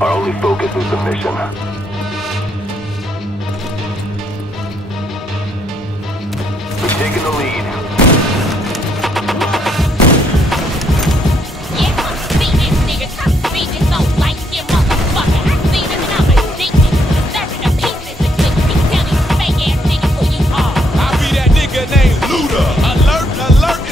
Our only focus is the mission.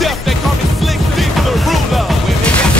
Death, they call me Slick Dick the ruler. Women got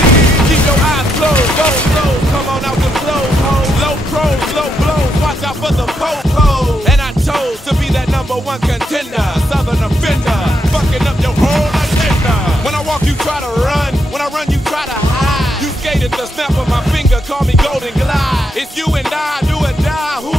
keep your eyes closed, those flows, come on out the clothes, hoes. Low pros, low blows, watch out for the po-pos. And I chose to be that number one contender, southern offender, fucking up your whole agenda. When I walk, you try to run. When I run, you try to hide. You skated the snap of my finger, call me Golden Glide. It's you and I, do or die. Who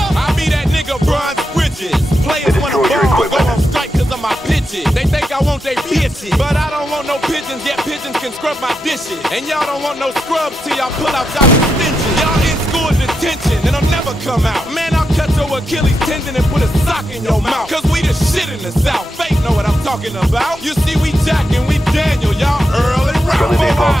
I be that nigga Bronze Bridges. Players wanna ball, go on strike cause of my pitches. They think I want they bitches, but I don't want no pigeons, yet pigeons can scrub my dishes. And y'all don't want no scrubs till y'all pull out y'all extensions. Y'all in school detention, and I'll never come out. Man, I'll cut your Achilles tendon and put a sock in your mouth. Cause we the shit in the South. Fake know what I'm talking about. You see, we Jack and we Daniel, y'all Earl and Ralph. Friendly napalm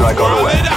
strike on the way.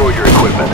To destroy your equipment.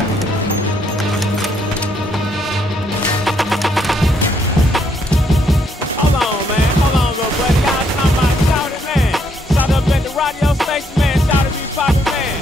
Hold on, man. Hold on, little buddy. Y'all talking about shout it, man. Shout up at the radio station, man. Shout it be poppin', man.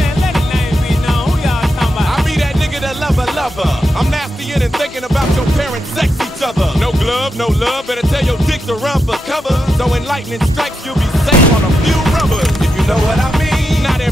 Man, let the name be known. Who y'all talking about? I be that nigga that love a lover. I'm nastier than thinking about your parents sex each other. No glove, no love, better tell your dick to run for cover. So when lightning strikes, you'll be safe on a few rubbers. If you know what I mean.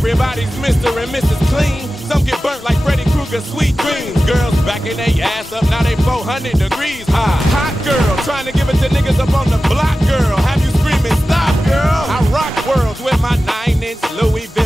Everybody's Mr. and Mrs. Clean. Some get burnt like Freddy Krueger's sweet dreams. Girls backing their ass up, now they 400 degrees high. Hot girl, trying to give it to niggas up on the block, girl. Have you screaming, stop, girl? I rock worlds with my nine-inch Louisville slugger.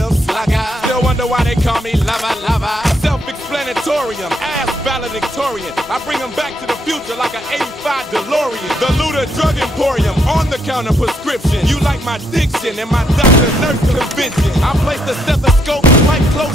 Wonder why they call me lover, lover. Self-explanatorium, ass valedictorian. I bring them back to the future like an 85 DeLorean. The Luda Drug Emporium, on the counter prescription. You like my diction and my doctor nurse convention. I place the stethoscope right close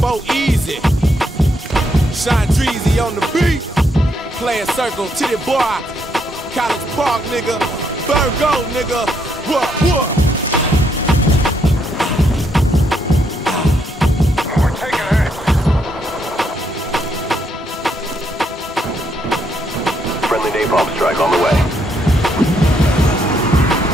Bo Easy, Shine Dreezy on the beat, playing circle, titty boy, College Park nigga, Virgo nigga, what, what?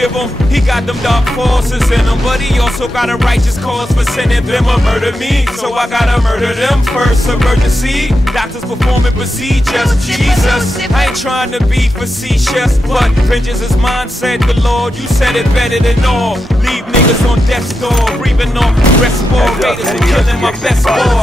Forgive him. He got them dark forces in him, but he also got a righteous cause for sending them to murder me. So I gotta murder them first. Emergency, doctors performing procedures. Jesus, I ain't trying to be facetious, but vengeance is mine, said the Lord. You said it better than all. Leave niggas on death's door, breathing on respirators, and killing my war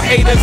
haters.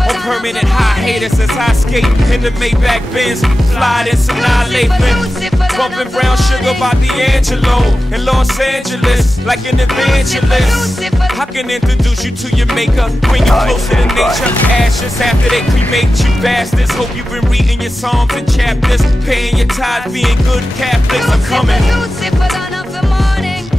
On permanent high haters as I skate in the Maybach Benz, fly this annihilation. Bumping brown sugar by D'Angelo in Los Angeles, like an evangelist. I can introduce you to your maker, bring you're closer to nature. Ashes after they cremate you bastards. Hope you've been reading your psalms and chapters, paying your tithes, being good Catholics. I'm coming. Lucifer, dawn the morning,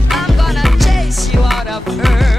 I'm gonna chase you out of earth.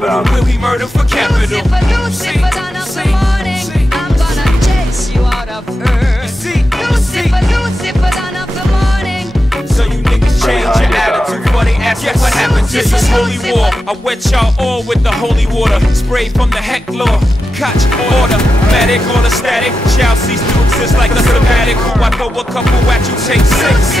Murder for capital. Lucifer, Lucifer, dawn of the morning. I'm gonna chase you out of earth. See, see. Lucifer, Lucifer, dawn of the morning. So you niggas change your attitude before they ask you what happened to this holy war. I wet y'all all with the holy water, spray from the heck law. Catch order, medic or the static shall cease to exist like a sabbatical. I throw a couple at you, take six.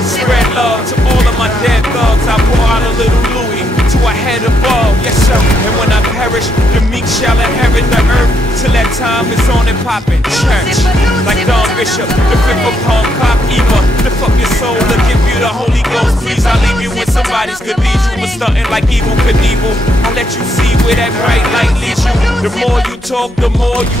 Spread love to all of my dead thugs. I pour out a little Louis to a head above, yes sir. And when I perish, the meek shall inherit the earth. Till that time is on and poppin' church. Like Don Bishop, the fifth upon cop Eva. Lift up your soul to give you the Holy Ghost. Please, I'll leave you in somebody's cathedral. Stunting like Evel Knievel. I let you see where that bright light leads you. The more you talk, the more you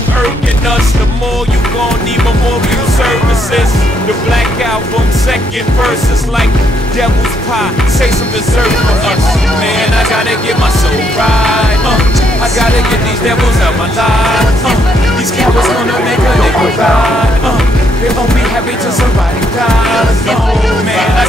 irking us. The more you gon' need memorial services. The Black Album, second verse is like devil's pie. Say some dessert for us. Man, I gotta get my soul right. Uh, I gotta get these devils out my life. Uh, these cowards gonna make a nigga ride. Uh, they won't be happy till somebody dies. Oh man, I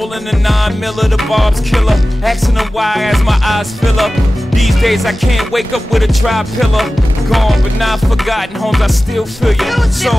dreams of holding a nine miller, the Bob's killer. Asking them why as my eyes fill up. These days I can't wake up with a dry pillow. Gone but not forgotten, homes I still feel you. So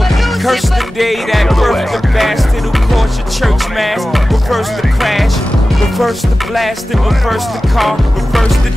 curse the day that birthed the bastard who caused your church mass. Reverse the crash. Reverse the blast and reverse the car, reverse the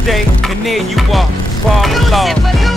day, and there you are, Bob Law.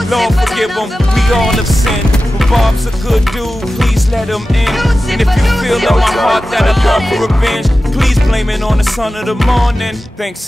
Lord forgive him, we all have sinned, but Bob's a good dude, please let him in. And if you feel in my heart that I love for revenge, please blame it on the son of the morning. Thanks.